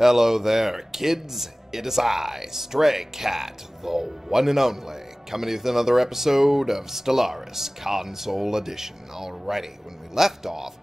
Hello there, kids. It is I, Stray Cat, the one and only, coming with another episode of Stellaris Console Edition. Alrighty, when we left off,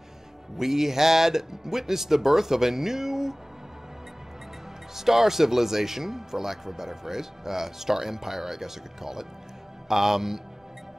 we had witnessed the birth of a new star civilization, for lack of a better phrase, uh, star empire, I guess I could call it, um,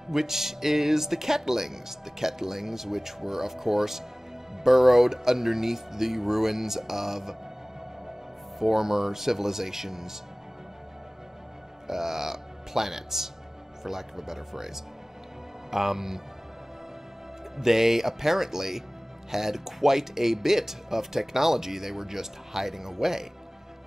which is the Ketlings. The Ketlings, which were, of course, burrowed underneath the ruins of former civilizations' uh, planets, for lack of a better phrase. Um, they apparently had quite a bit of technology they were just hiding away.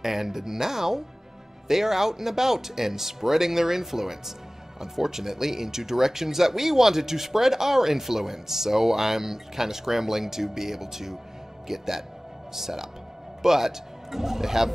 And now they are out and about and spreading their influence. Unfortunately, into directions that we wanted to spread our influence. So I'm kind of scrambling to be able to get that set up. But they have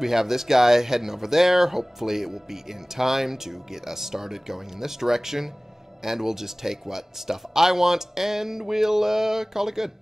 we have this guy heading over there. Hopefully it will be in time to get us started going in this direction. And we'll just take what stuff I want and we'll uh, call it good.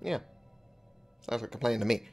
Yeah. Sounds like a plan to me.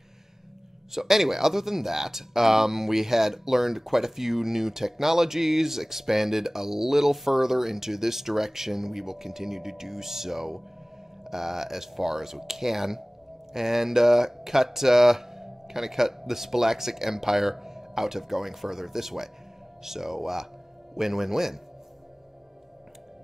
So anyway, other than that, um, we had learned quite a few new technologies, expanded a little further into this direction. We will continue to do so uh, as far as we can. And uh, cut, uh, kind of cut the Spalaxic Empire out of going further this way. So, uh, win-win-win.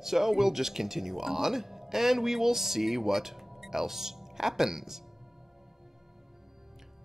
So we'll just continue on, and we will see what else happens.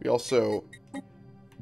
We also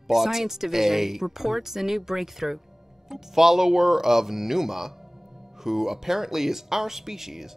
bought Science Division reports a new breakthrough. follower of Numa, who apparently is our species,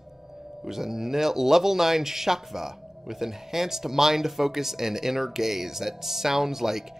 who's a level 9 Shakva with enhanced mind focus and inner gaze. That sounds like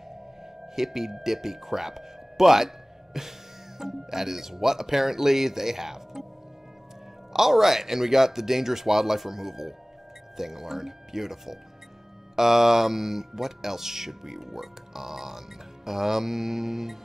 hippy dippy crap, but that is what apparently they have. Alright, and we got the dangerous wildlife removal thing learned. Beautiful. Um, what else should we work on? Um,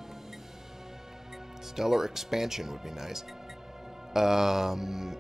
stellar expansion would be nice. Um,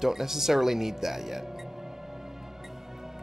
don't necessarily need that yet.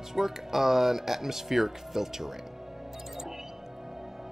Let's work on atmospheric filtering.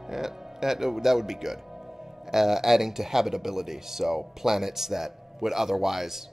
That, that, that would be good. Uh, adding to habitability, so planets that would otherwise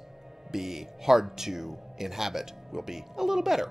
be hard to inhabit will be a little better.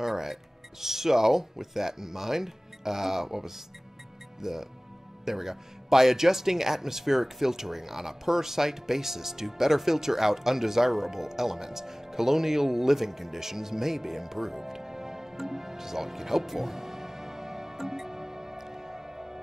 Alright, so with that in mind, uh, what was the... There we go. By adjusting atmospheric filtering on a per-site basis to better filter out undesirable elements, colonial living conditions may be improved. Which is all you can hope for.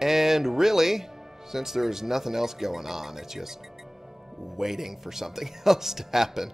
And really, since there's nothing else going on, it's just waiting for something else to happen.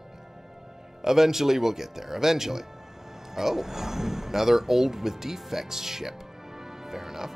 Eventually we'll get there. Eventually. Oh, another old with defects ship. Fair enough.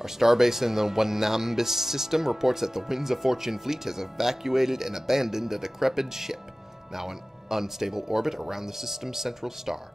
Our starbase in the Wanambis system reports that the Winds of Fortune fleet has evacuated and abandoned a decrepit ship, now in unstable orbit around the system's central star.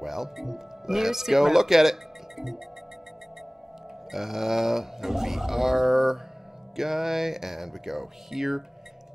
Well, let's go look at it. Uh, that would be our guy, and we go here,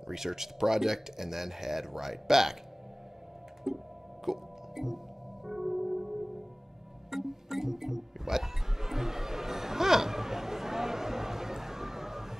research the project, and then head right back. Cool. What? Huh.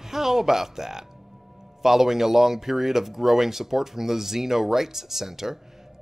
How about that? Following a long period of growing support from the Xeno Rights Center,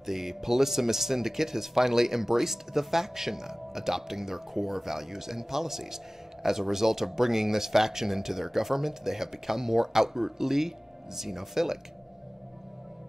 the Polysimus Syndicate has finally embraced the faction, adopting their core values and policies. As a result of bringing this faction into their government, they have become more outwardly xenophilic.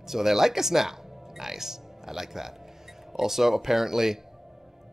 So they like us now. Nice. I like that. Also, apparently,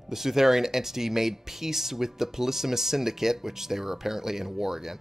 the Sutharian entity made peace with the Polysimus Syndicate, which they were apparently in war again.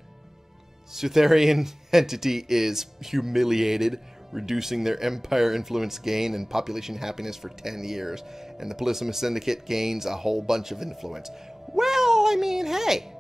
Sutharian entity is humiliated, reducing their empire influence gain and population happiness for 10 years, and the Polysimus Syndicate gains a whole bunch of influence. Well, I mean, hey.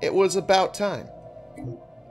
It was about time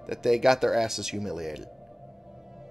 that they got their asses humiliated.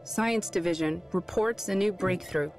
Science Division reports a new breakthrough.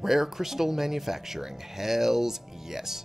Rare crystal manufacturing. Hells yes.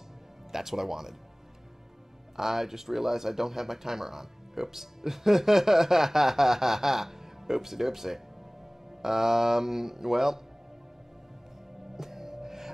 That's what I wanted. I just realized I don't have my timer on. Oops. Oopsie doopsie. Um, well.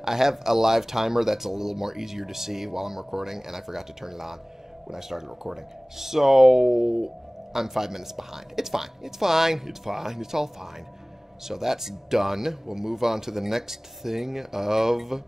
I have a live timer that's a little more easier to see while I'm recording, and I forgot to turn it on when I started recording. So I'm five minutes behind. It's fine. It's fine. It's fine. It's all fine. So that's done. We'll move on to the next thing of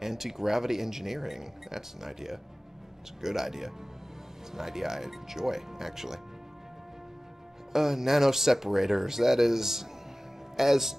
anti-gravity engineering. That's an idea. It's a good idea. It's an idea I enjoy, actually. Uh, nano separators. That is as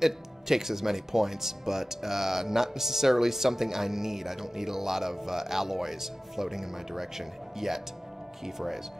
it takes as many points, but uh, not necessarily something I need. I don't need a lot of uh, alloys floating in my direction yet. Key phrase.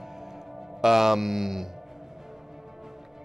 Um,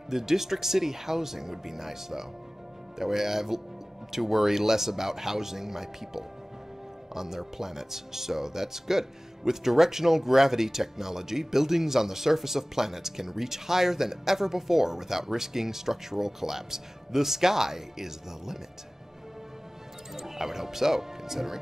the district city housing would be nice, though. That way I have to worry less about housing my people on their planets, so that's good. With directional gravity technology, buildings on the surface of planets can reach higher than ever before without risking structural collapse. The sky is the limit. I would hope so, considering.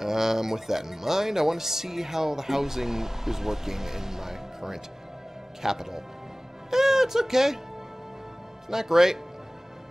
Um, with that in mind, I want to see how the housing is working in my current capital. Eh, it's okay. It's not great.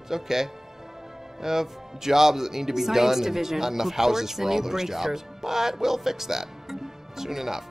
It's okay. Have jobs that need to be Science done Division and not enough houses for all those jobs. But we'll fix that soon enough.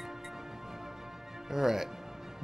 Alright.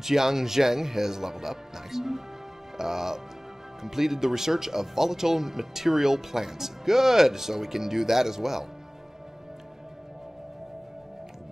Jiang Zheng has leveled up. Nice. Uh, completed the research of volatile material plants. Good! So we can do that as well.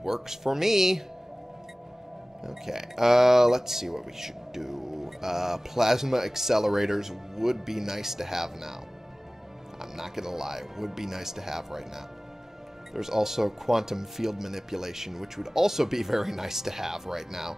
Works for me. Okay, uh, let's see what we should do. Uh, plasma accelerators would be nice to have now. I'm not gonna lie, would be nice to have right now. There's also quantum field manipulation, which would also be very nice to have right now,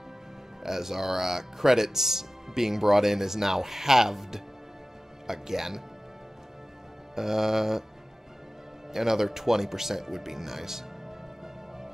as our uh, credits being brought in is now halved again. Uh, another 20% would be nice.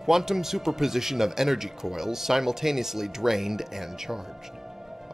Quantum superposition of energy coils simultaneously drained and charged.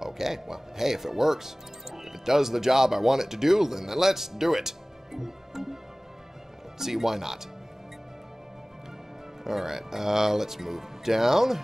Okay, well, hey, if it works, if it does the job I want it to do, then let's do it. See why not. Alright, uh, let's move down.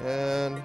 And...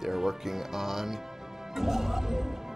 They're working on...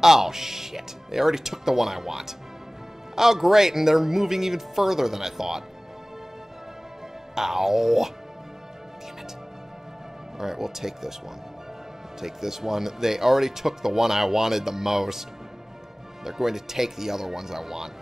Oh, shit. They already took the one I want. Oh, great, and they're moving even further than I thought. Ow. Damn it. Alright, we'll take this one. Take this one. They already took the one I wanted the most. They're going to take the other ones I want.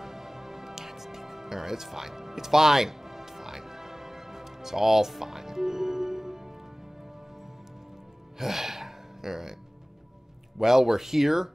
Alright, it's fine. It's fine. It's fine. It's all fine. Alright. Well, we're here,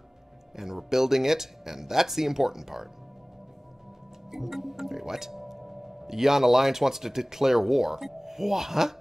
and we're building it, and that's the important part. Wait, what? The Yan Alliance wants to declare war. What?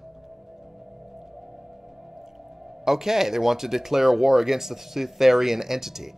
Okay, they want to declare war against the Sutharian entity.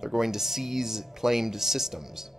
They're going to seize claimed systems.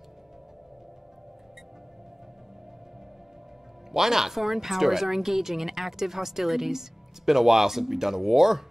Why not? Foreign powers are engaging in active hostilities. It's been a while since we've done a war.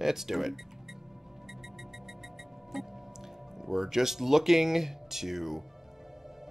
Let's do it. We're just looking to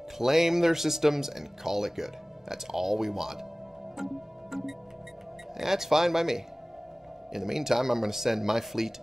claim their systems and call it good. That's all we want. That's fine by me. In the meantime, I'm going to send my fleet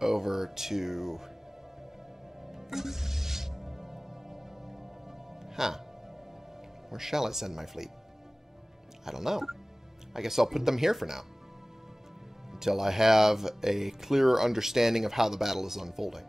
over to... Huh. Where shall I send my fleet? I don't know. I guess I'll put them here for now. Until I have a clearer understanding of how the battle is unfolding.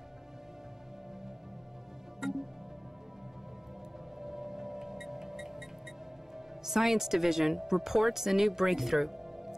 Science Division reports a new breakthrough.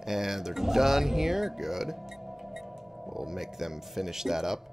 And they're done here. Good. We'll make them finish that up.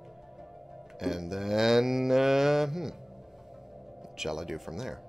And then, uh, hmm. What shall I do from there?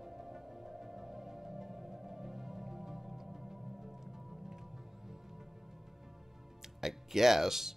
I guess.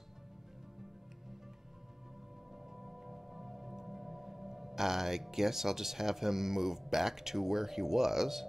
I guess I'll just have him move back to where he was.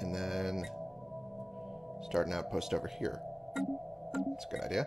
And then start an outpost over here. That's a good idea.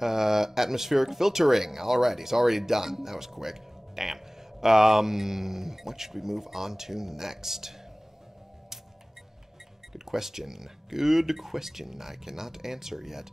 Uh, atmospheric filtering. Alright, he's already done. That was quick. Damn. Um, what should we move on to next? Good question. Good question. I cannot answer yet.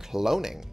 Cloning.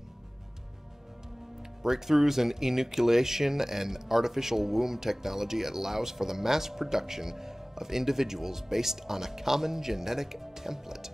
Breakthroughs in inoculation and artificial womb technology allows for the mass production of individuals based on a common genetic template.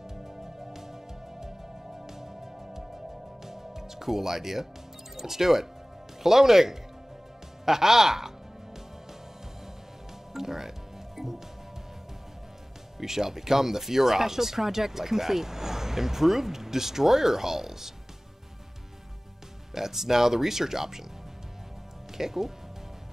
Cool idea. Let's do it. Cloning! Haha! Alright. We shall become the Furons. Special project like complete. That. Improved destroyer hulls. That's now the research option. Okay, cool.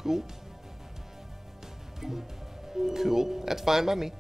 Cool. Cool. That's fine by me.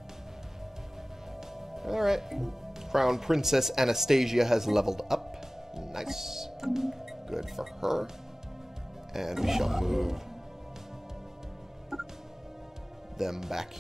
Alright. Crown Princess Anastasia has leveled up.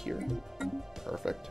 Here. Perfect.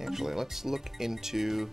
Actually, let's look into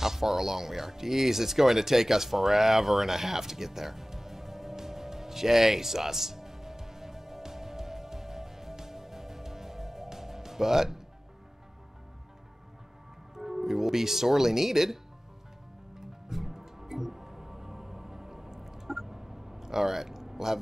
how far along we are. Jeez, it's going to take us forever and a half to get there. Jesus. But we will be sorely needed.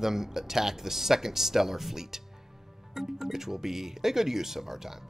Them attack the second Stellar Fleet, which will be a good use of our time.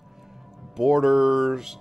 Borders.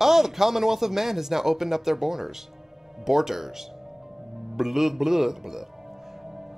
Oh, the Commonwealth of Man has now opened up their borders. Borders. Blah, blah, blah.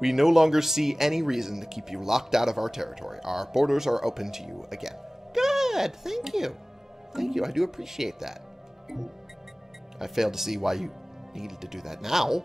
We no longer see any reason to keep you locked out of our territory. Our borders are open to you again. Good. Thank you. Thank you. I do appreciate that. I failed to see why you needed to do that now.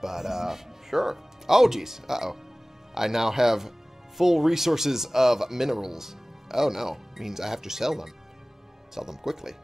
But, uh, sure. Oh, jeez. Uh-oh. I now have full resources of minerals. Oh, no. Means I have to sell them. Sell them quickly.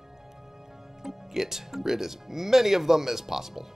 Get rid as many of them as possible.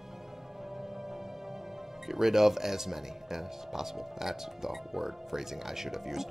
Get rid of as many as possible. That's the word phrasing I should have used.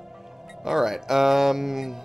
Alright, um...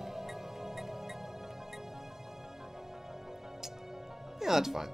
Yeah, that's fine.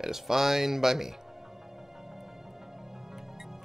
That is fine by me.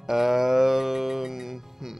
Um, hmm.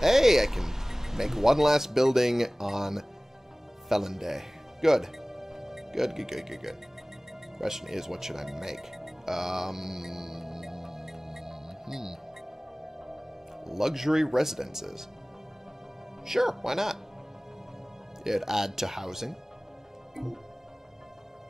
Hey, I can make one last building on Felinde. Good. Good, good, good, good, good. Question is, what should I make? Um, hmm. Luxury residences. Sure, why not? It'd add to housing.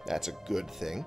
That's a good thing.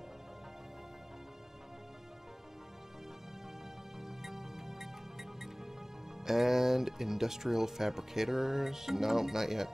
And industrial fabricators? No, not yet.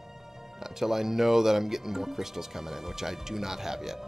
Not until I know that I'm getting more crystals coming in, which I do not have yet.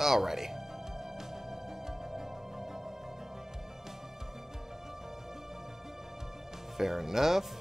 Alrighty. Fair enough.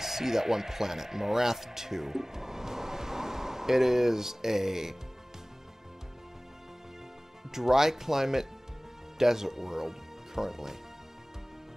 See that one planet, Marath 2. It is a dry climate desert world currently.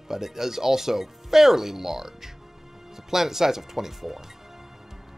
But it is also fairly large. It's a planet size of 24.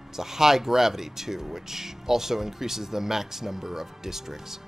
It's a high gravity too, which also increases the max number of districts.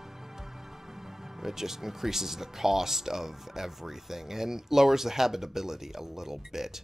It just increases the cost of everything and lowers the habitability a little bit.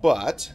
But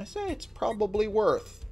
I say it's probably worth.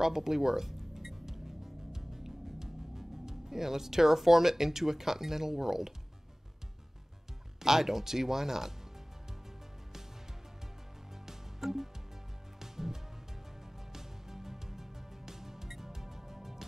Probably worth. Yeah, let's terraform it into a continental world. I mm. don't see why not.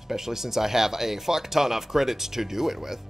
Especially since I have a fuck ton of credits to do it with.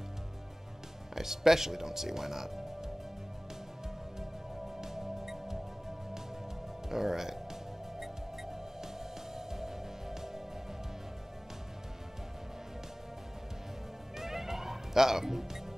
I especially don't see why not. Alright. Uh-oh.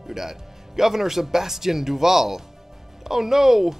Who died? Governor Sebastian Duval. Oh no!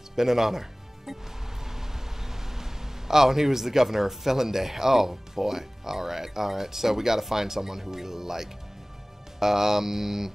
It's been an honor. Oh, and he was the governor of Felinde. Oh, boy. Alright, alright. So we gotta find someone who we like. Um...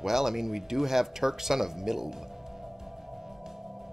Well, I mean, we do have Turk, son of Middle.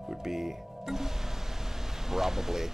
Would be probably...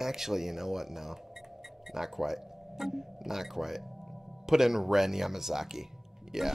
Actually, you know what? No. Not quite. Not quite. Put in Ren Yamazaki. Yeah.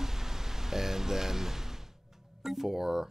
And then for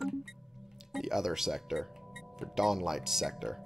the other sector, for Dawnlight sector,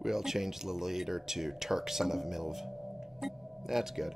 we'll change the leader to Turk, son of Milv. That's good.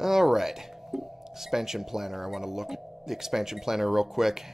Alright. Expansion planner. I want to look at the expansion planner real quick.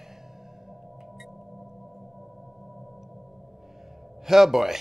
Oh boy.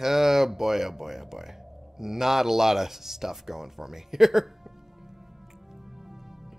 Oh boy, oh boy, oh boy. Not a lot of stuff going for me here.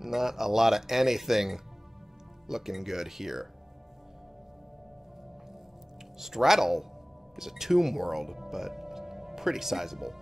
Not a lot of anything looking good here. Straddle is a tomb world, but pretty sizable.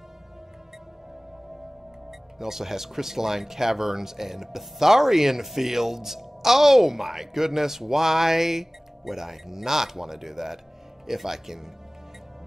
It also has crystalline caverns and Betharian fields. Oh my goodness, why would I not want to do that if I can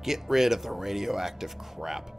get rid of the radioactive crap?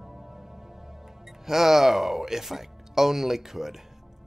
Oh, if I only could.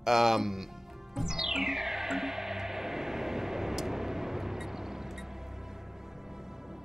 Um...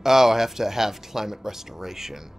Oh, I have to have climate restoration.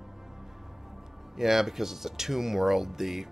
Yeah, because it's a tomb world, the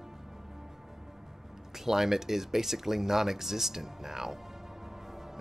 climate is basically non-existent now.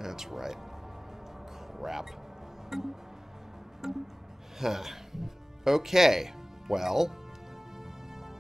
That's right. Crap. Huh. Okay. Well.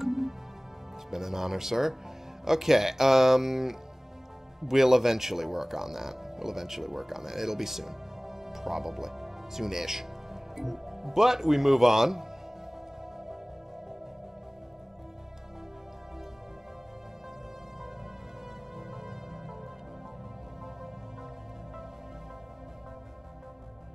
It's been an honor, sir. Okay. Um, we'll eventually work on that. We'll eventually work on that. It'll be soon. Probably. Soonish. But we move on.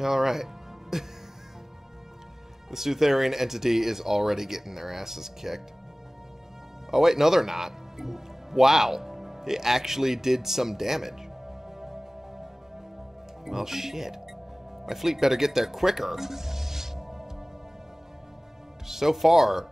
Alright. the Sutharian entity is already getting their asses kicked. Oh wait, no they're not. Wow. They actually did some damage. Well, shit. My fleet better get there quicker. So far,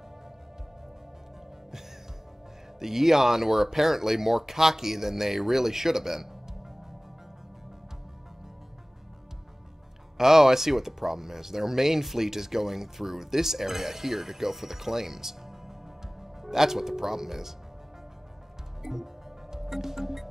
the Yeon were apparently more cocky than they really should have been. Oh, I see what the problem is. Their main fleet is going through this area here to go for the claims. That's what the problem is.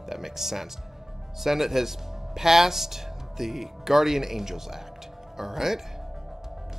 That makes sense. Senate has passed the Guardian Angels Act. Alright.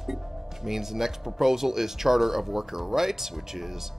Which means the next proposal is Charter of Worker Rights, which is...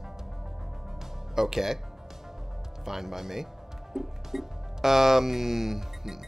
Okay. Fine by me. Um... Hmm.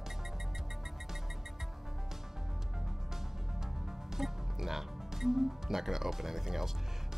Nah. Not going to open anything else.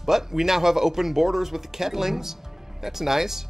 But we now have open borders with the Ketlings. That's nice.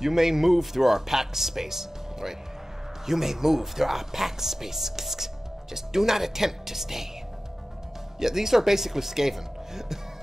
You may move through our pack space. Right. You may move through our pack space. Just do not attempt to stay. Yeah, these are basically Skaven.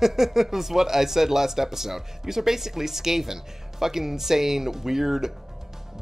That's what I said last episode. These are basically Skaven. Fucking saying weird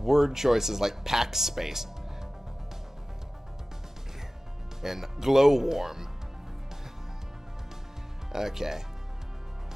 word choices like pack space. And glowworm. Okay.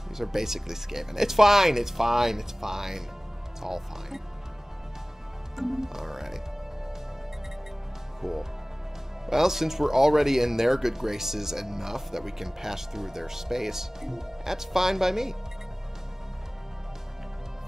These are basically Skaven. It's fine, it's fine, it's fine. It's all fine. Alrighty. Cool. Well, since we're already in their good graces enough that we can pass through their space, that's fine by me.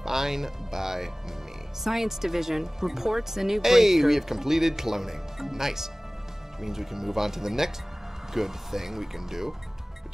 Fine by me. Science Division reports a new Hey, we have completed cloning. Nice. Which means we can move on to the next good thing we can do,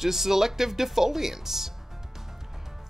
is selective defoliants.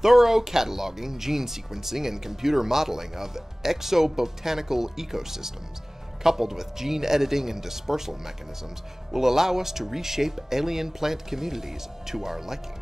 Thorough cataloging, gene sequencing, and computer modeling of exobotanical ecosystems, coupled with gene editing and dispersal mechanisms, will allow us to reshape alien plant communities to our liking.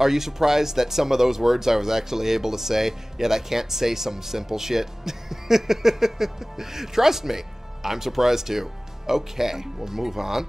Are you surprised that some of those words I was actually able to say, yet I can't say some simple shit? Trust me, I'm surprised too. Okay, we'll move on.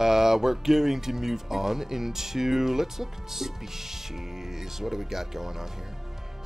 Uh, we're going to move on into... Let's look at species. What do we got going on here?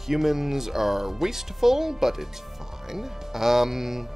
Humans are wasteful, but it's fine. Um...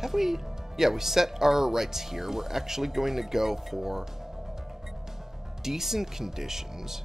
Have we... yeah, we set our rights here. We're actually going to go for decent conditions.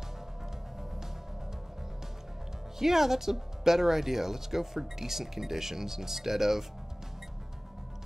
Yeah, that's a better idea. Let's go for decent conditions instead of...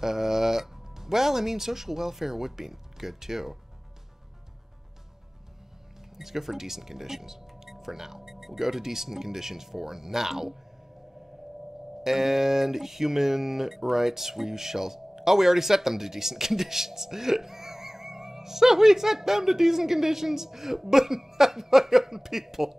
Uh, well, I mean, social welfare would be good, too. Let's go for decent conditions for now. We'll go to decent conditions for now. And human rights, we shall... Oh, we already set them to decent conditions. so we set them to decent conditions, but not my own people.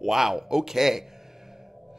Wow, okay.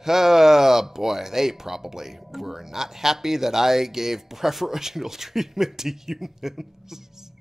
Oh, boy, they probably were not happy that I gave preferential treatment to humans.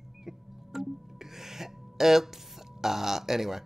Oops. Uh, anyway.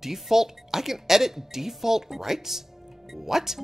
Default... I can edit default rights? What?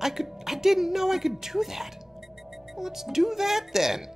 I could... I didn't know I could do that. Well, let's do that, then.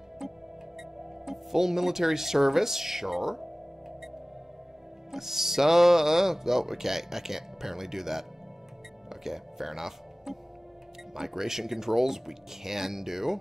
Full military service, sure. So... Uh, oh, okay. I can't apparently do that. Okay, fair enough. Migration controls, we can do.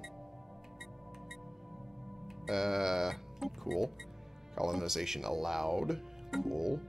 Uh, cool. Colonization allowed. Cool.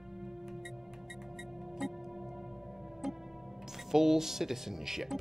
Full citizenship.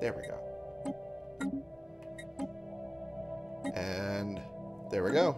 There we go. And there we go.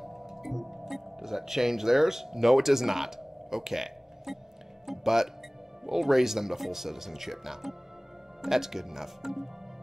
Does that change theirs? No, it does not. Okay. But we'll raise them to full citizenship now. That's good enough.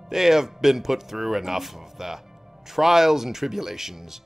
They have been put through enough of the trials and tribulations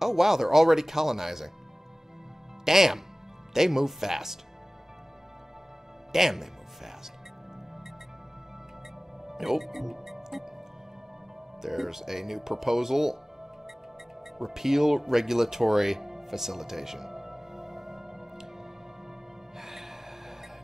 Oh, wow, they're already colonizing. Damn, they move fast. Damn, they move fast. Nope. There's a new proposal. Repeal regulatory facilitation.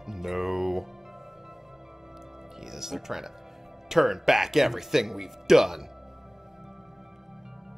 No. Jesus, they're trying to turn back everything we've done.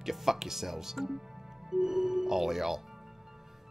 Get fuck yourselves. All y'all.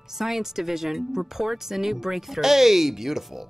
Science Division reports a new breakthrough. Hey, beautiful.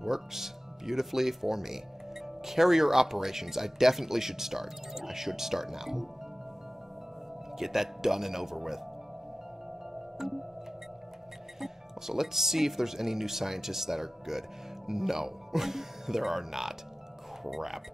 Works beautifully for me. Carrier operations. I definitely should start. I should start now. Get that done and over with. So let's see if there's any new scientists that are good. No, there are not. Crap.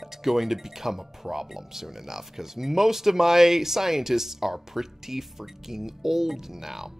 That's going to become a problem soon enough, because most of my scientists are pretty freaking old now.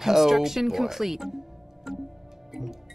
Construction oh, complete.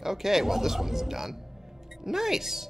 Okay, well this one's done. Nice!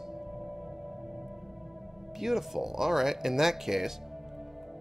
Beautiful. Alright, in that case,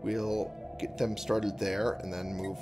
we'll get them started there, and then move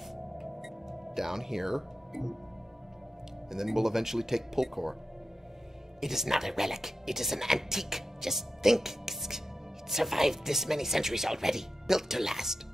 down here. And then we'll eventually take Pulkor. It is not a relic. It is an antique. Just think. It survived this many centuries already. Built to last.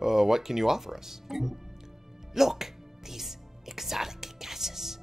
Uh, what can you offer us? Look. These exotic gases.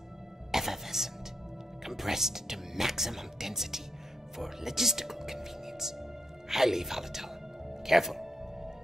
Effervescent. Compressed to maximum density for logistical convenience. Highly volatile. Careful.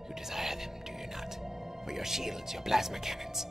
You desire them, do you not? For your shields, your plasma cannons.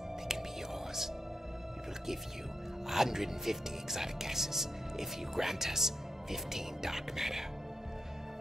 Will give you 150 exotic gases if you grant us 15 dark matter.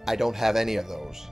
I don't have any of those.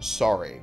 Sorry.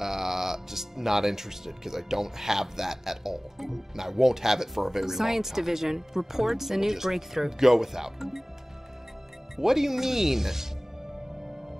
Uh, just not interested because I don't have that at all. And I won't have it for a very Science long time. Science Division reports a new breakthrough. Go without. What do you mean?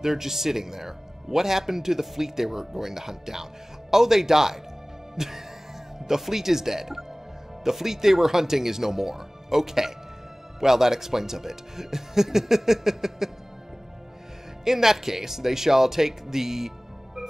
They're just sitting there. What happened to the fleet they were going to hunt down? Oh, they died. the fleet is dead. The fleet they were hunting is no more. Okay. Well, that explains a bit. In that case, they shall take the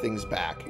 things back.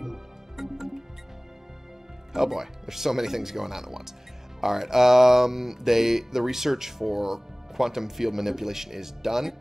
Oh boy, there's so many things going on at once. All right, um, they the research for quantum field manipulation is done.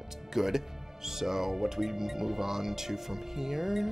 That's good. So what do we move on to from here?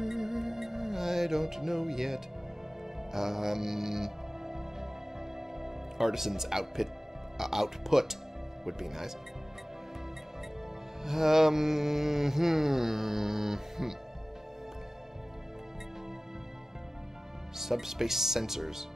I don't know yet. Um, artisans output uh, output would be nice. Um, hmm, hmm. Subspace sensors.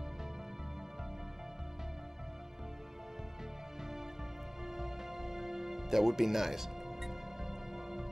That would be nice.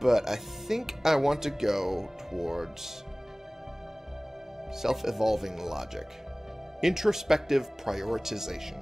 But I think I want to go towards self-evolving logic. Introspective prioritization.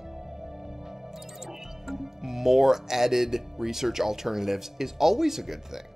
More added research alternatives is always a good thing.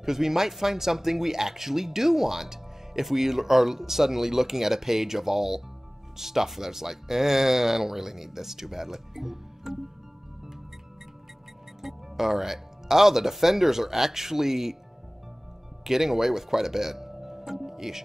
Because we might find something we actually do want if we are suddenly looking at a page of all stuff that's like, eh, I don't really need this too badly. Alright. Oh, the defenders are actually getting away with quite a bit. Yeesh.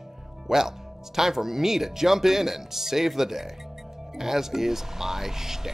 Well, it's time for me to jump in and save the day. As is my shtick.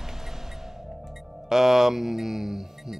Um... Hmm.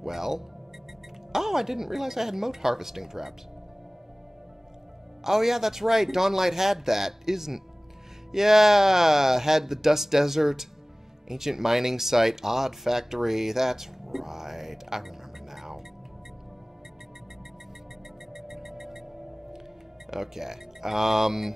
Well... Oh, I didn't realize I had mote harvesting traps. Oh, yeah, that's right. Dawnlight had that, isn't... Yeah, had the Dust Desert, Ancient Mining Site, Odd Factory. That's right. I remember Okay. Um...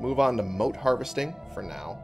Move on to mote harvesting for now.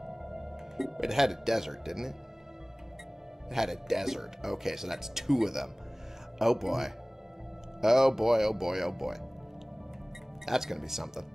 It had a desert, didn't it? It had a desert. Okay, so that's two of them. Oh boy. Oh boy, oh boy, oh boy. That's going to be something.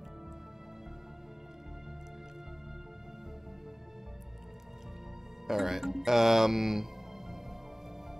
Alright. Um...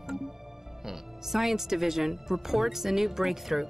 Hmm. Science Division reports a new breakthrough.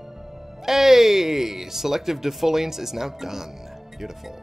Hey! Selective defoliants is now done. Beautiful.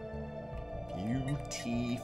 Beautiful.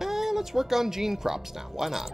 Uh, let's work on gene crops now. Why not?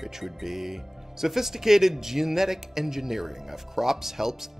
Which would be... Sophisticated genetic engineering of crops helps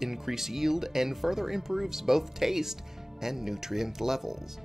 increase yield and further improves both taste and nutrient levels.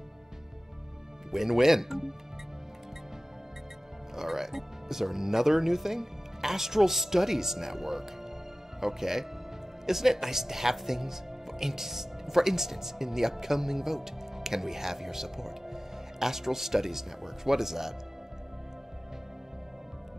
Win-win. Alright. Is there another new thing? Astral Studies Network. Okay. Isn't it nice to have things? For, in for instance, in the upcoming vote, can we have your support? Astral Studies Network. What is that?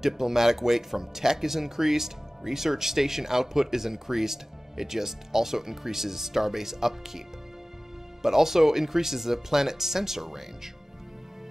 Diplomatic weight from tech is increased. Research station output is increased. It just also increases starbase upkeep. But also increases the planet's sensor range.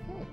Hmm.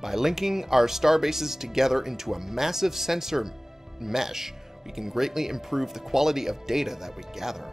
By linking our starbases together into a massive sensor mesh, we can greatly improve the quality of data that we gather.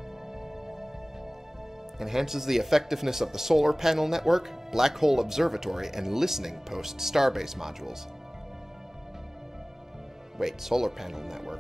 Enhances the effectiveness of the solar panel network, black hole observatory, and listening post starbase modules. Wait, solar panel network.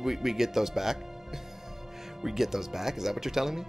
We, we get those back? we get those back? Is that what you're telling me?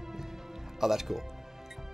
Oh, that's cool.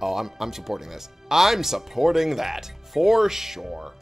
Oh, I'm, I'm supporting this. I'm supporting that. For sure.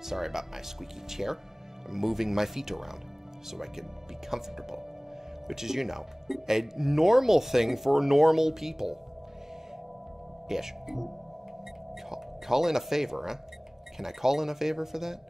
Sorry about my squeaky chair. Moving my feet around so I can be comfortable. Which is, you know, a normal thing for normal people. Ish. Call, call in a favor, huh? Can I call in a favor for that?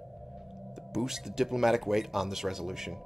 boost the diplomatic weight on this resolution.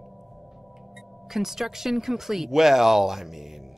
Construction complete. Well, I mean,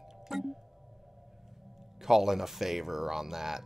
call in a favor on that.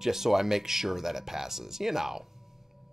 Just so I make sure that it passes. You know,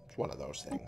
it's one of those things.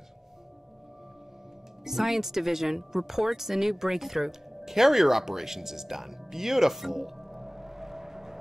Science Division reports a new breakthrough. Carrier operations is done. Beautiful.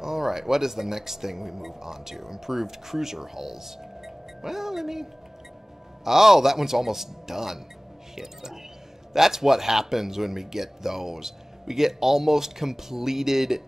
Alright, what is the next thing we move on to? Improved cruiser hulls. Well, I mean, Oh, that one's almost done. Shit. That's what happens when we get those. We get almost completed...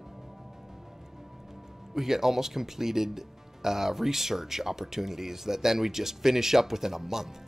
We get almost completed uh, research opportunities that then we just finish up within a month.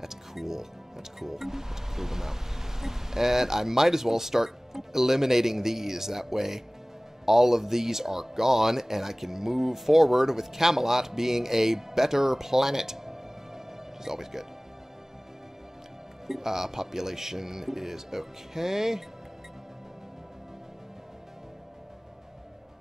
That's cool. That's cool. Cool to know. And I might as well start eliminating these. That way all of these are gone and I can move forward with Camelot being a better planet Which is always good. Uh, population is okay.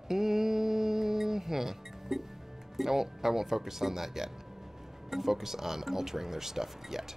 Mm hmm I won't. I won't focus on that yet. Focus on altering their stuff yet.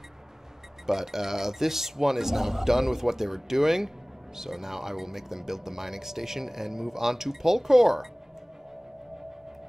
But uh, this one is now done with what they were doing. So now I will make them build the mining station and move on to Polkor.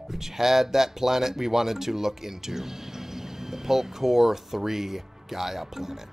Which had that planet we wanted to look into. The Polkor 3 Gaia planet.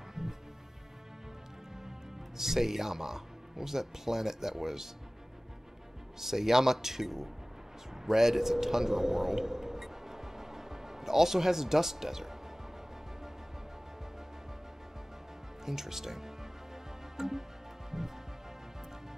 Sayama. What was that planet that was? Sayama 2. It's red, it's a tundra world. It also has a dust desert. Interesting.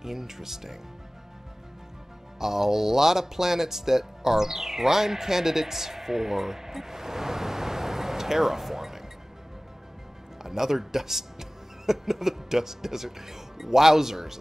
Interesting. A lot of planets that are prime candidates for terraforming. Another dust another dust desert. Wowzers.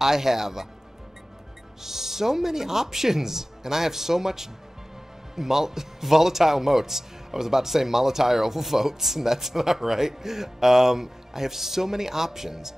I have so many options and I have so much volatile motes. I was about to say volatile votes, and that's not right. Um, I have so many options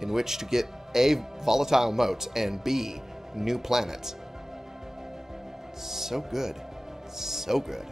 in which to get A, volatile motes, and B, new planets. So good. So good.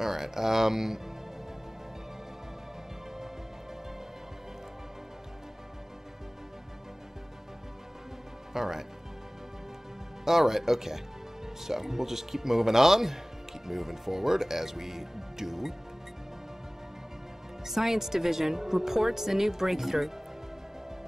Alright, um... Alright. Alright, okay. So, we'll just keep moving on. Keep moving forward as we do. Science Division reports a new breakthrough.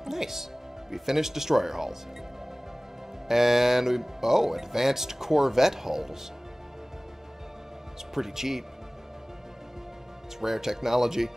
Nice. We finished destroyer hulls. And we... Oh, advanced corvette hulls. It's pretty cheap. It's rare technology.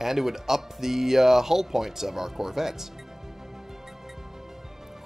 And it would up the uh, hull points of our corvettes.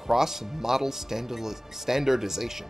Cross-model standardization.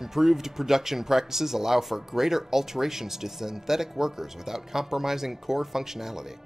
Improved production practices allow for greater alterations to synthetic workers without compromising core functionality.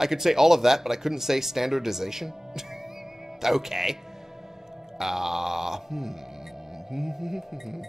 I could say all of that, but I couldn't say standardization. okay. Uh, hmm.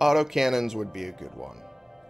Autocannons would be a good one.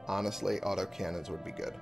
Honestly, autocannons would be good.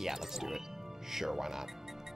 Yeah, let's do it. Sure, why not?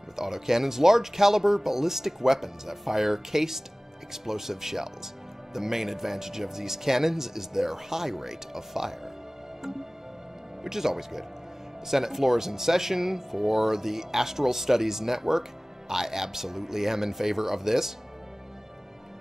With autocannons, large caliber ballistic weapons that fire cased explosive shells. The main advantage of these cannons is their high rate of fire, which is always good. The Senate floor is in session for the Astral Studies Network. I absolutely am in favor of this.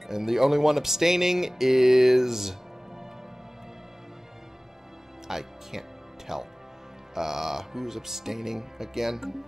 And the only one abstaining is... I can't tell. Uh, who's abstaining again?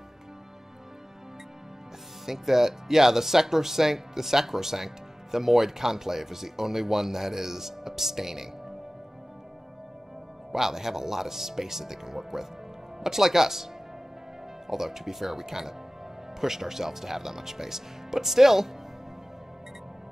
I think that... Yeah, the Sacrosanct... The Sacrosanct the Themoid Conclave is the only one that is abstaining. Wow, they have a lot of space that they can work with. Much like us. Although, to be fair, we kind of pushed ourselves to have that much space. But still,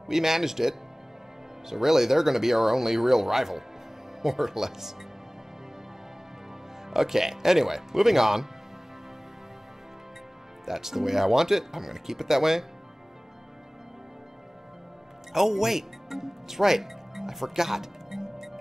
we managed it. So really, they're going to be our only real rival. More or less. Okay, anyway, moving on. That's the way I want it. I'm going to keep it that way. Oh, wait. That's right. I forgot.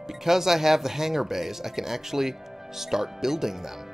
Because I have the hangar bays, I can actually start building them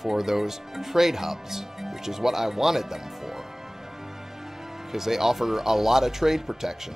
for those trade hubs, which is what I wanted them for. Because they offer a lot of trade protection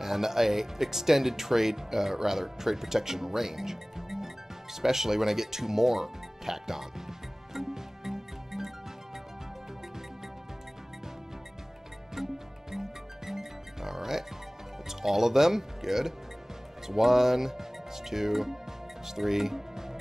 and a extended trade, uh, rather, trade protection range. Especially when I get two more tacked on. Alright. That's all of them. Good. It's one. It's two. It's three.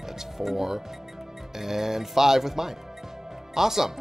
That's four. And five with mine. Awesome.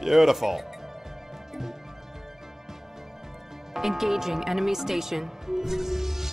Beautiful. Engaging enemy station.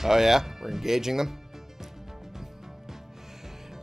Oh yeah? We're engaging them?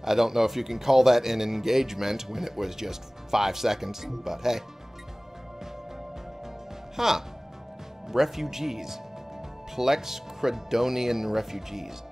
I don't know if you can call that an engagement when it was just five seconds, but hey. Huh. Refugees. Plex Credonian refugees.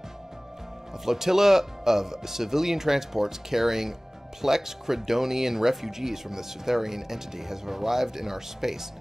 A flotilla of civilian transports carrying Plex Credonian refugees from the Sutharian entity has arrived in our space.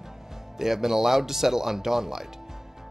They have been allowed to settle on Dawnlight.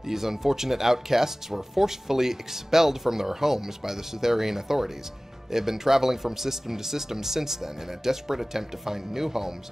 These unfortunate outcasts were forcefully expelled from their homes by the Sutharian authorities. They have been traveling from system to system since then in a desperate attempt to find new homes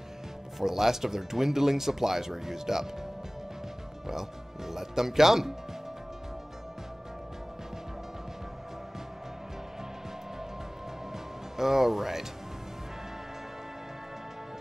before the last of their dwindling supplies were used up. Well, let them come. Alright.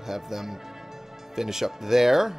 Have them finish up there,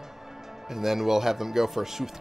and then we'll have them go for Suth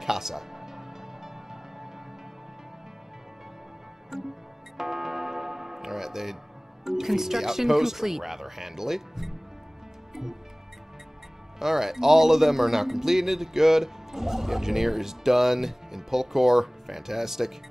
they Construction the complete. rather handily. Alright, all of them are now completed. Good. The engineer is done in Pulcor. Fantastic.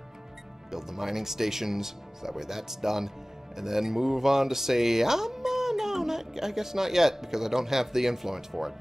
Build the mining stations. So that way that's done. And then move on to say, um, uh, no, not, I guess not yet, because I don't have the influence for it.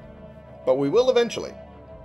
But we will eventually.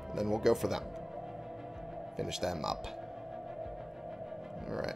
And then we'll go for them. Finish them up. Alright.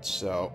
So,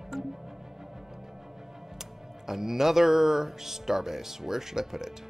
another starbase. Where should I put it?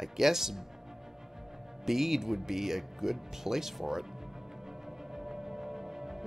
I guess Bede would be a good place for it.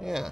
Yeah.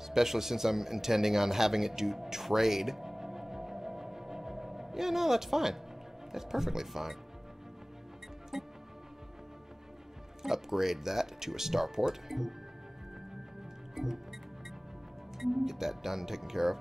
Especially since I'm intending on having it do trade. Yeah, no, that's fine. That's perfectly fine. Upgrade that to a starport. Get that done, taken care of.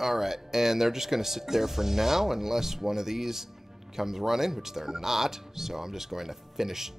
Alright, and they're just going to sit there for now unless one of these comes running, which they're not. So I'm just going to finish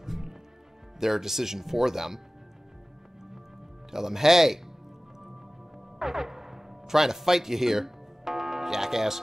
their decision for them. Tell them, hey! Trying to fight you here, jackass.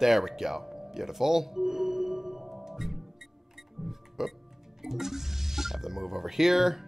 There we go. Beautiful. Over here.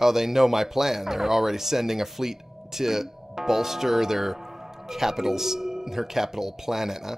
Oh, they know my plan. They're already sending a fleet to bolster their capitals, their capital planet, huh?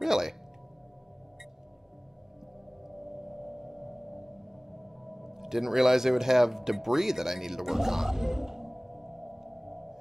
Really? Didn't realize they would have debris that I needed to work on.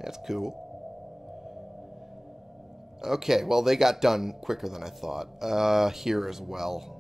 That's cool. Okay, well, they got done quicker than I thought. Uh, here as well.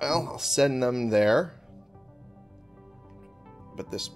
Well, I'll send them there. But this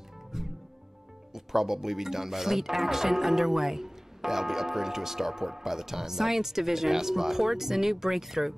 will probably be done by Fleet then. action underway. Yeah, it'll be upgraded to a starport by the time. Science Division reports a new breakthrough.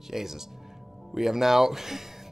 Jesus. We have now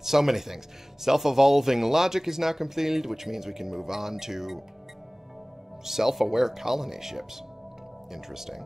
so many things. Self-evolving logic is now completed, which means we can move on to self-aware colony ships. Interesting.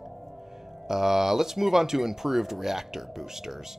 Uh, let's move on to improved reactor boosters,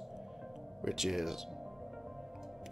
which is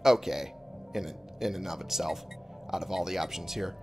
okay in in and of itself. Out of all the options here,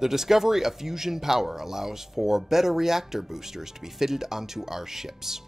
the discovery of fusion power allows for better reactor boosters to be fitted onto our ships.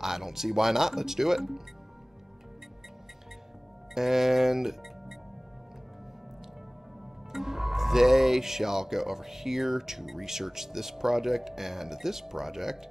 I don't see why not. Let's do it. And they shall go over here to research this project and this project.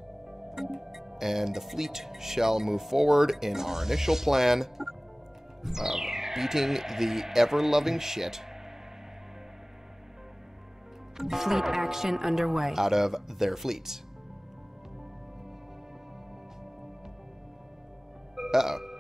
And the fleet shall move forward in our initial plan of beating the ever-loving shit Fleet action underway. out of their fleets. Uh-oh.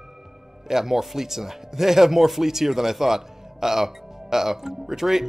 They have more fleets than I, they have more fleets here than I thought. Uh-oh. Uh-oh. Retreat.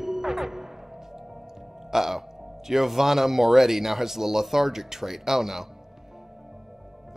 Uh-oh. Giovanna Moretti now has the lethargic trait. Oh no.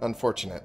Unfortunate.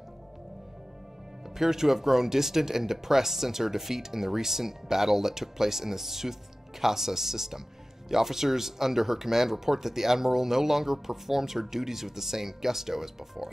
Appears to have grown distant and depressed since her defeat in the recent battle that took place in the Suthkasa system. The officers under her command report that the Admiral no longer performs her duties with the same gusto as before.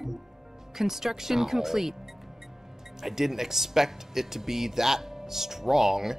Construction Oh. complete. I didn't expect it to be that strong.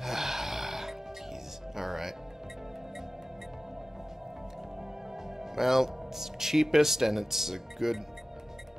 Jeez. Alright. Well, it's cheapest and it's a good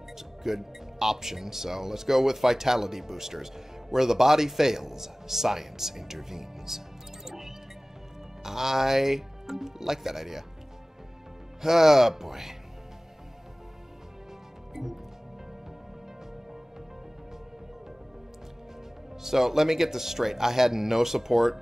it's a good option, so let's go with vitality boosters. Where the body fails, science intervenes. I like that idea. Oh boy. So let me get this straight. I had no support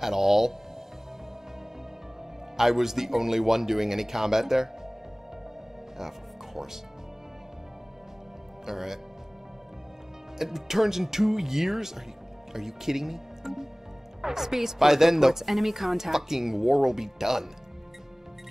at all. I was the only one doing any combat there. Oh, of course. All right. It returns in two years. Are you are you kidding me? Space By then, the enemy contact. Fucking war will be done.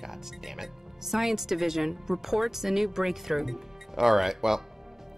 God damn it. Science Division reports a new breakthrough. All right. Well,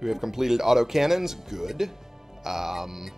we have completed autocannons. Good. Um,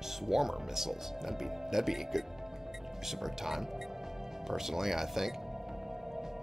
swarmer missiles. That'd be that'd be a good use of our time. Personally, I think.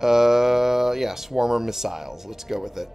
Uh, yeah, swarmer missiles. Let's go with it.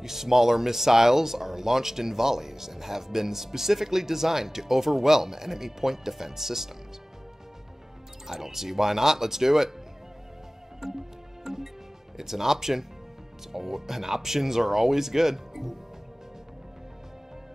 These smaller missiles are launched in volleys and have been specifically designed to overwhelm enemy point defense systems. I don't see why not. Let's do it. It's an option. It's and options are always good.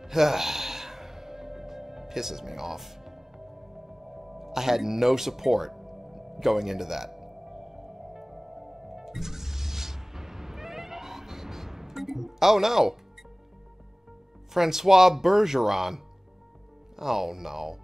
Pisses me off. I had no support going into that. Oh no! Francois Bergeron. Oh no.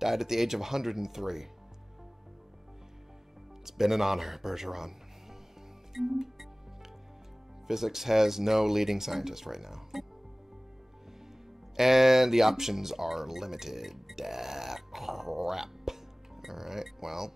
Died at the age of 103. It's been an honor, Bergeron. Physics has no leading scientist right now. And the options are limited. Ah, crap. Alright, well.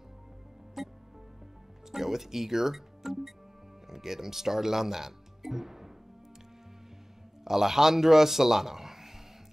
Let's go with Eager. And get him started on that. Alejandra Solano.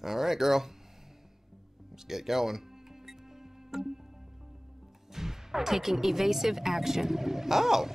Alright, girl. Let's get going. Taking evasive action. Oh.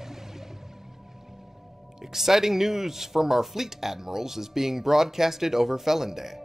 Exciting news from our fleet admirals is being broadcasted over Felinde.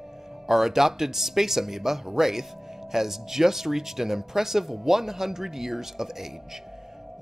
Our adopted space amoeba, Wraith, has just reached an impressive 100 years of age.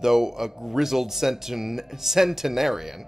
Though a grizzled centen- centenarian.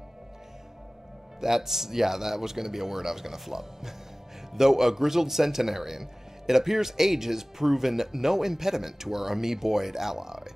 That's, yeah, that was going to be a word I was going to flub. Though a grizzled centenarian, it appears age has proven no impediment to our amoeboid ally.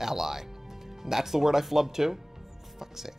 Ally. That's the word I flubbed too? For fuck's sake.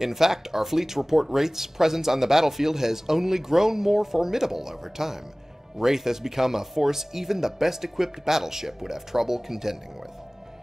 In fact, our fleet's report Wraith's presence on the battlefield has only grown more formidable over time. Wraith has become a force even the best equipped battleship would have trouble contending with.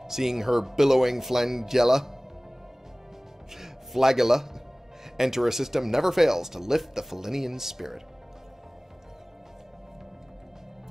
Seeing her billowing flagella, flagella enter a system never fails to lift the Felinian spirit.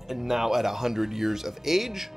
And now at a hundred years of age,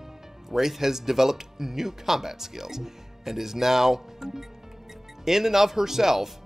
Wraith has developed new combat skills and is now, in and of herself,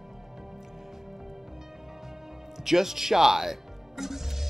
just shy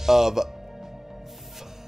of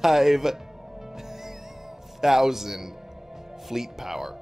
5,000 fleet power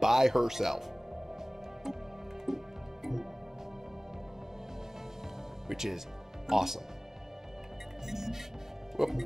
by herself. Which is awesome.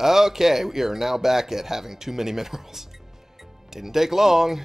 Okay, we are now back at having too many minerals. Didn't take long.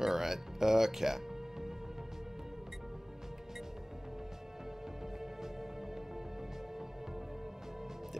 Alright, okay.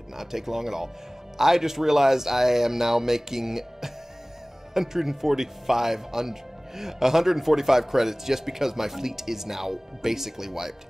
Not take long at all. I just realized I am now making 145 145 credits just because my fleet is now basically wiped.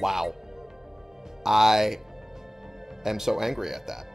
Wow. I am so angry at that.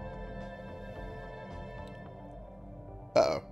Uh-oh.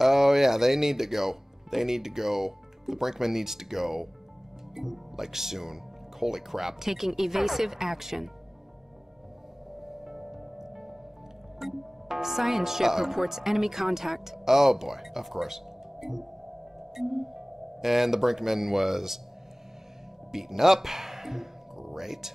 Oh, yeah, they need to go. They need to go. The Brinkman needs to go. Like, soon. Holy crap. Taking evasive action. Science ship Uh-oh. reports enemy contact. Oh, boy. Of course. And the Brinkman was beaten up. Great.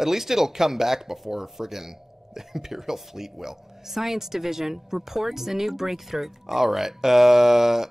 At least it'll come back before friggin' the Imperial fleet will. Science Division reports a new breakthrough. All right. Uh,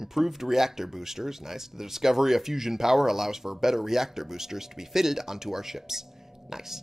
improved reactor boosters. Nice. The discovery of fusion power allows for better reactor boosters to be fitted onto our ships. Nice.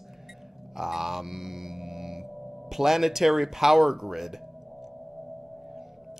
Um, planetary power grid.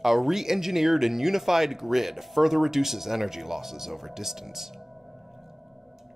A re-engineered and unified grid further reduces energy losses over distance.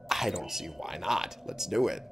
I don't see why not. Let's do it.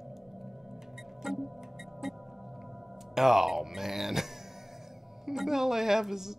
Oh, man. All I have is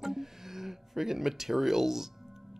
friggin' materials.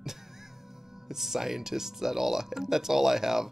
Scientists, that all I, that's all I have.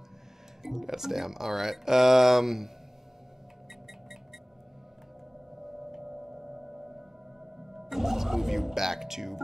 God damn. Alright. Um back to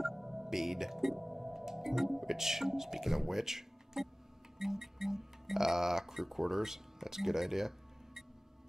Bade. Which, speaking of which, uh, crew quarters. That's a good idea.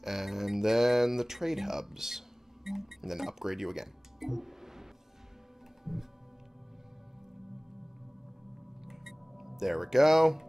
And then the trade hubs. And then upgrade you again. There we go.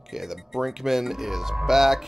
Okay, the Brinkman is back.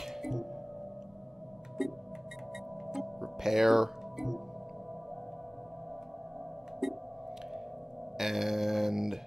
Repair. And...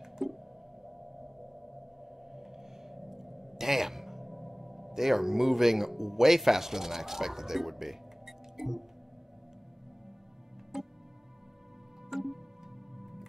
Damn. They are moving way faster than I expected they would be.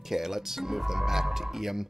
Okay, let's move them back to Eam.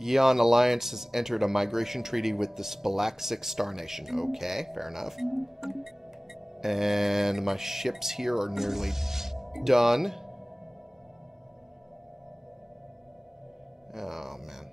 Yeon Alliance has entered a migration treaty with the Spalaxic Star Nation. Okay, fair enough. And my ships here are nearly done. Oh, man.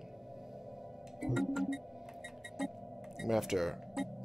I'm gonna have to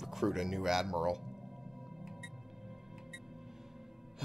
recruit a new admiral.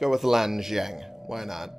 Go with Lan Zhang. Why not?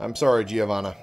I'm sorry, Giovanna.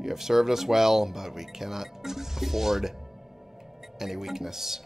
You have served us well, but we cannot afford any weakness.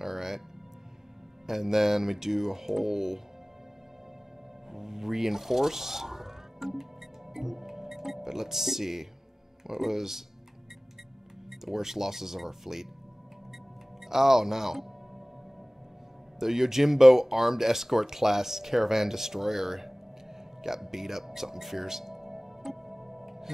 Alright. And then we do a whole reinforce. But let's see. What was the worst losses of our fleet? Oh, no. The Yojimbo armed escort class caravan destroyer got beat up something fierce.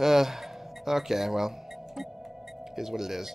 Uh, okay, well. Is what it is.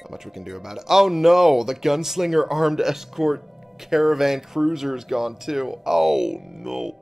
Not much we can do about it. Oh no! The gunslinger armed escort caravan cruiser is gone too. Oh no.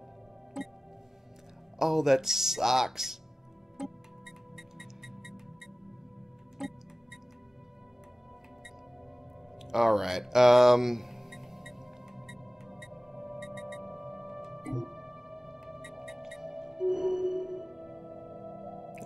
Oh, that sucks. Alright, um...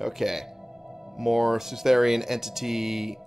Okay. More Sutharian entity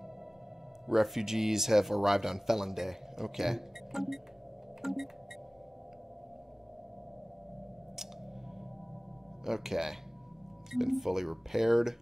refugees have arrived on Felinde. Okay. Okay. It's been fully repaired.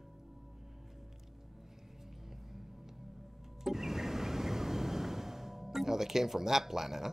Oh, they came from that planet, huh?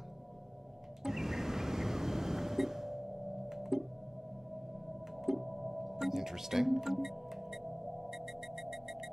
Interesting.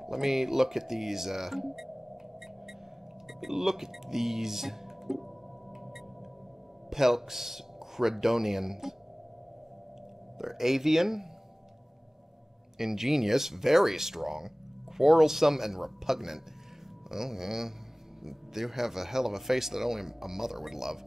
Let me look at these, uh... Look at these... Pelks Credonians. They're avian, ingenious, very strong, quarrelsome, and repugnant. Oh, yeah. They have a hell of a face that only a mother would love.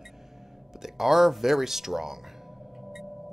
But they are very strong.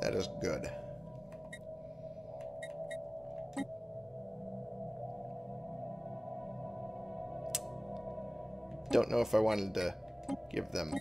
That is good. Don't know if I wanted to give them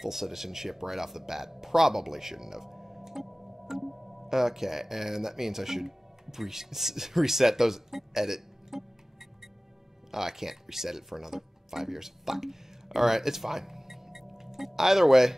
full citizenship right off the bat. Probably shouldn't have. Okay, and that means I should re reset those edit. Oh, I can't reset it for another five years. Fuck. Alright, it's fine. Either way.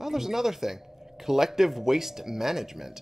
Oh, there's another thing. Collective waste management.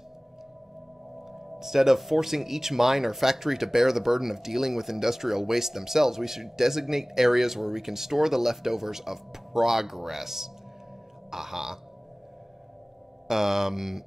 Instead of forcing each mine or factory to bear the burden of dealing with industrial waste themselves, we should designate areas where we can store the leftovers of progress. Aha. Uh -huh. Um,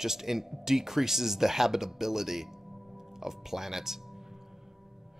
just in decreases the habitability of planets.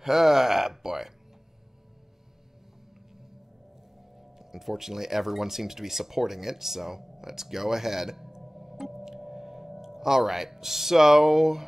Ah, boy. Unfortunately, everyone seems to be supporting it, so let's go ahead. Alright, so...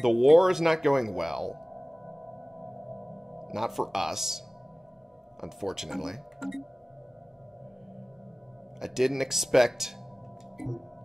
The war is not going well. Not for us, unfortunately. I didn't expect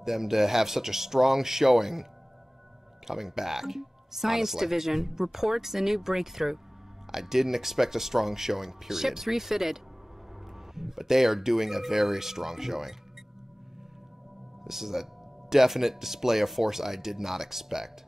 them to have such a strong showing coming back. Science honestly. Division reports a new breakthrough. I didn't expect a strong showing, period. Ships refitted. But they are doing a very strong showing. This is a definite display of force I did not expect.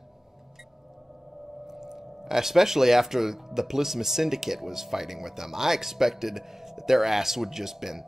Especially after the Polysimus Syndicate was fighting with them. I expected that their ass would just been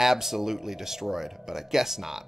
absolutely destroyed, but I guess not.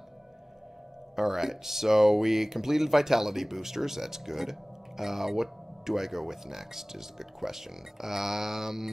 Alright, so we completed vitality boosters. That's good. Uh, what do I go with next is a good question. Um,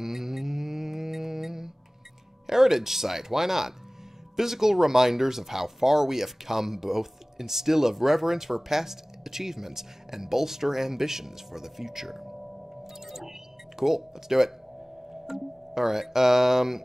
heritage site, why not? Physical reminders of how far we have come both instill of reverence for past achievements and bolster ambitions for the future. Cool, let's do it. Alright, um,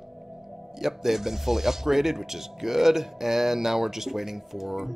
yep, they've been fully upgraded, which is good, and now we're just waiting for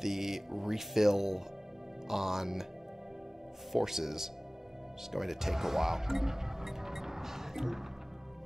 the refill on forces. It's going to take a while.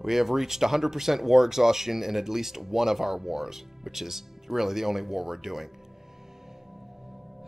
We have reached 100% war exhaustion in at least one of our wars, which is really the only war we're doing.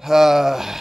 Uh,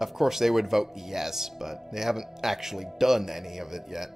of course, they would vote yes, but they haven't actually done any of it yet.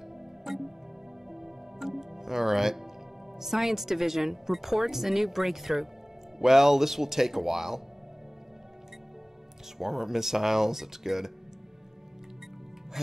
Alright. Science Division reports a new breakthrough. Well, this will take a while. Swarmer missiles, that's good.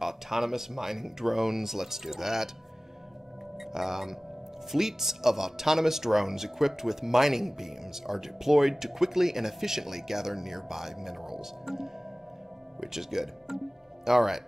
Autonomous mining drones, let's do that. Um, fleets of autonomous drones equipped with mining beams are deployed to quickly and efficiently gather nearby minerals. Which is good. Alright.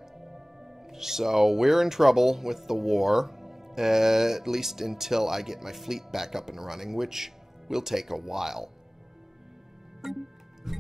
So, we're in trouble with the war. Uh, at least until I get my fleet back up and running, which will take a while.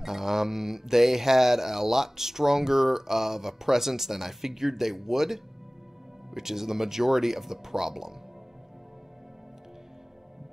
Um, they had a lot stronger of a presence than I figured they would, which is the majority of the problem.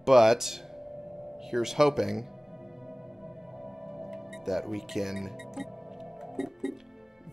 But here's hoping that we can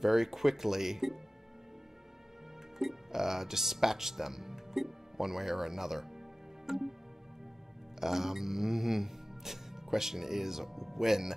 very quickly uh, dispatch them one way or another. Um, question is when.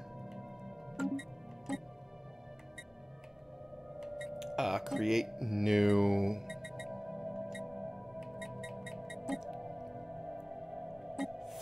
Uh, create new.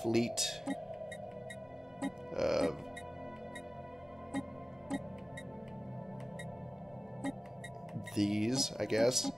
Fleet of these, I guess.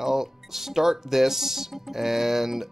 I'll start this and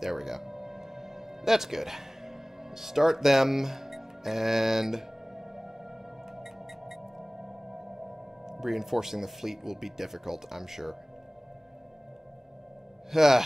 there we go. That's good. Start them and reinforcing the fleet will be difficult, I'm sure.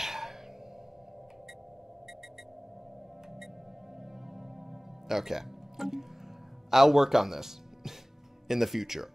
okay. I'll work on this in the future.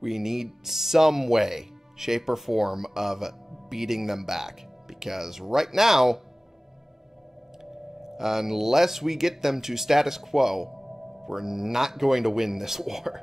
We need some way, shape, or form of beating them back. Because right now, unless we get them to status quo, we're not going to win this war.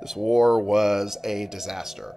This war was a disaster.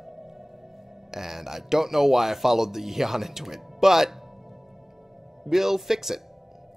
And I don't know why I followed the Yan into it, but we'll fix it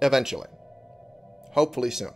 eventually. Hopefully soon.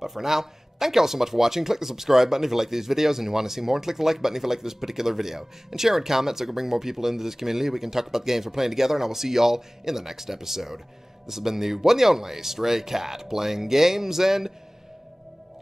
But for now, Thank you all so much for watching. Click the subscribe button if you like these videos and you want to see more. And click the like button if you like this particular video. And share and comment so we can bring more people into this community. We can talk about the games we're playing together. And I will see you all in the next episode. This has been the one and only Stray Cat playing games and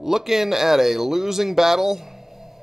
looking at a losing battle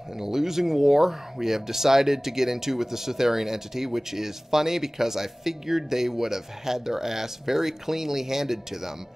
and a losing war we have decided to get into with the Sutharian entity, which is funny because I figured they would have had their ass very cleanly handed to them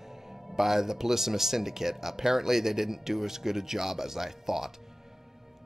by the Polysimus Syndicate. Apparently, they didn't do as good a job as I thought.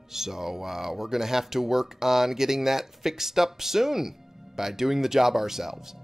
So, uh, we're going to have to work on getting that fixed up soon by doing the job ourselves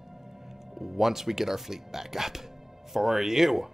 once we get our fleet back up. For you.